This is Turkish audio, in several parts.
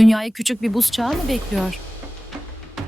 Dünyayı küçük bir buz çağı mı bekliyor?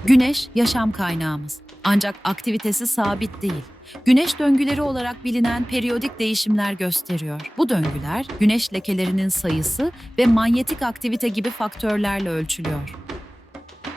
Güneş yaşam kaynağımız. Ancak aktivitesi sabit değil. Güneş döngüleri olarak bilinen periyodik değişimler gösteriyor. Bu döngüler güneş lekelerinin sayısı ve manyetik aktivite gibi faktörlerle ölçülüyor.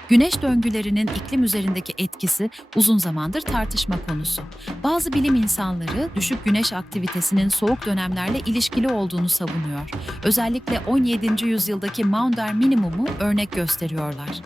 Güneş döngülerinin iklim üzerindeki etkisi uzun zamandır tartışma konusu. Bazı bilim insanları düşük güneş aktivitesinin soğuk dönemlerle ilişkili olduğunu savunuyor. Özellikle 17. yüzyıldaki Maunder minimumu örnek gösteriyorlar.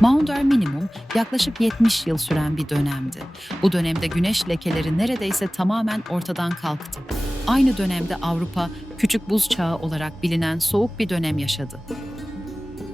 Maunder minimum yaklaşık 70 yıl süren bir dönemdi. Bu dönemde güneş lekeleri neredeyse tamamen ortadan kalktı. Aynı dönemde Avrupa küçük buz çağı olarak bilinen soğuk bir dönem yaşadı.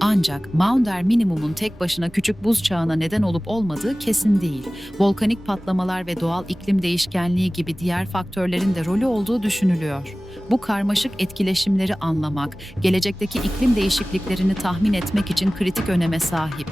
Ancak Maunder minimumun tek başına küçük buz çağına neden olup olmadığı kesin değil. Volkanik patlamalar ve doğal iklim değişkenliği gibi diğer faktörlerin de rolü olduğu düşünülüyor. Bu karmaşık etkileşimleri anlamak, gelecekteki iklim değişikliklerini tahmin etmek için kritik öneme sahip.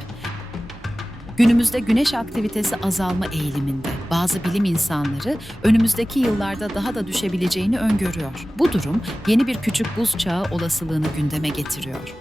Günümüzde güneş aktivitesi azalma eğiliminde. Bazı bilim insanları önümüzdeki yıllarda daha da düşebileceğini öngörüyor. Bu durum yeni bir küçük buz çağı olasılığını gündeme getiriyor.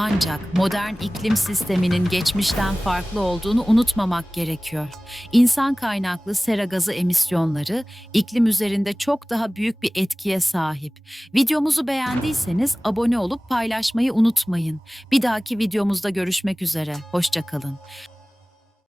Ancak modern iklim sisteminin geçmişten farklı olduğunu unutmamak gerekiyor. İnsan kaynaklı sera gazı emisyonları iklim üzerinde çok daha büyük bir etkiye sahip. Videomuzu beğendiyseniz abone olup paylaşmayı unutmayın. Bir dahaki videomuzda görüşmek üzere. Hoşçakalın.